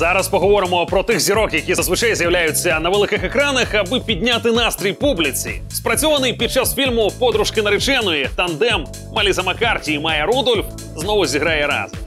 Зараз поговоримо про тих зірок, які зазвичай з'являються на великих екранах, аби підняти настрій публіці. Спрацьований під час фільму Подружки нареченої тандем Маліза Маккарті і Майя Рудольф знову зіграє разом.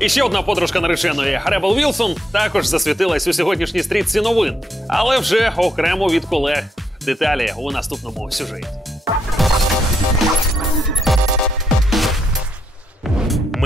І ще одна подружка нареченої Ребел Вілсон також засвітилась у сьогоднішній стрітці новин, але вже окремо від колег. Деталі у наступному сюжеті.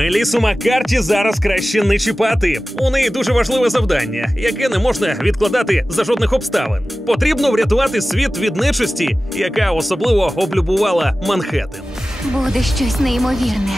Мелісу Маккарті зараз краще не чіпати. У неї дуже важливе завдання, яке не можна відкладати за жодних обставин. Потрібно врятувати світ від нечисті, яка особливо облюбувала Манхеттен. Буде щось неймовірне.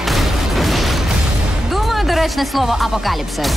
Думаю, доречне слово апокаліпсис.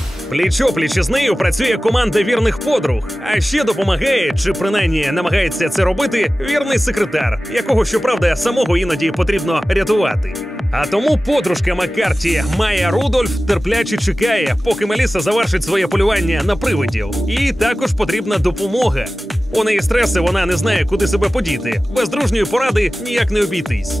Пліч-опліч із нею працює команда вірних подруг. А ще допомагає, чи принаймні намагається це робити, вірний секретар, якого щоправда самого іноді потрібно рятувати. А тому подружка Маккарті Майя Рудольф терпляче чекає, поки Меліса завершить своє полювання на привидів. Їй також потрібна допомога. У неї стреси вона не знає, куди себе подіти. Без дружньої поради ніяк не обійтись.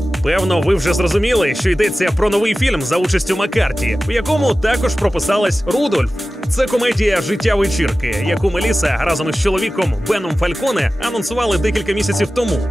Певно, ви вже зрозуміли, що йдеться про новий фільм за участю Маккарті, в якому також прописалась Рудольф. Це комедія Життя вечірки, яку Меліса разом із чоловіком Беном Фальконе анонсували декілька місяців тому.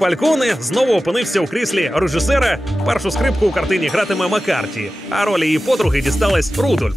Фальконе знову опинився у кріслі режисера. Першу скрипку у картині гратиме Маккарті, а ролі її подруги дісталась Рудольф.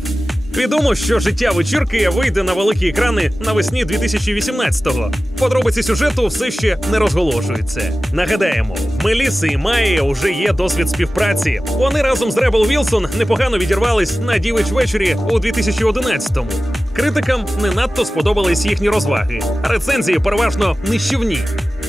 Відомо, що життя вечірки вийде на великі екрани навесні 2018-го. Подробиці сюжету все ще не розголошуються. Нагадаємо, в Меліси і Майї вже є досвід співпраці. Вони разом з Ребел Вілсон непогано відірвались на дівич вечорі у 2011-му. Критикам не надто сподобались їхні розваги. Рецензії переважно нищівні.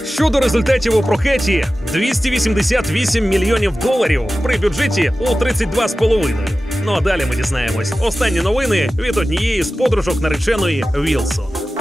Щодо результатів у прокаті 288 мільйонів доларів при бюджеті у 32,5. Ну а далі ми дізнаємось останні новини від однієї з подружок нареченої Вілсон.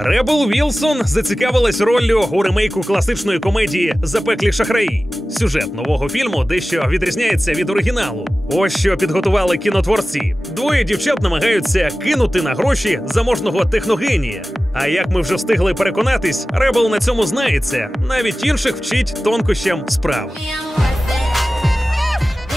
Ребел Вілсон зацікавилась роллю у ремейку класичної комедії Запеклі шахраї. Сюжет нового фільму дещо відрізняється від оригіналу. Ось що підготували кінотворці. Двоє дівчат намагаються кинути на гроші заможного техногенія. А як ми вже встигли переконатись, Ребел на цьому знається. Навіть інших вчить тонкощам справи.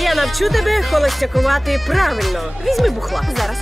Я навчу тебе холостякувати правильно. Візьми бухла. Зараз.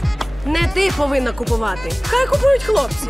Не ти повинна купувати. Хай купують хлопці.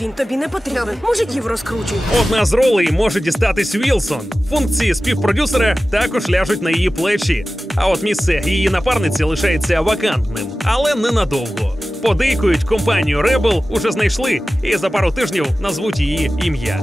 Він тобі не потрібен. Мужиків розкручуй. Одна з ролей може дістатись Вілсон. Функції співпродюсера також ляжуть на її плечі. А от місце її напарниці лишається вакантним, але ненадовго. Подейкують компанію Rebel уже знайшли і за пару тижнів назвуть її ім'я.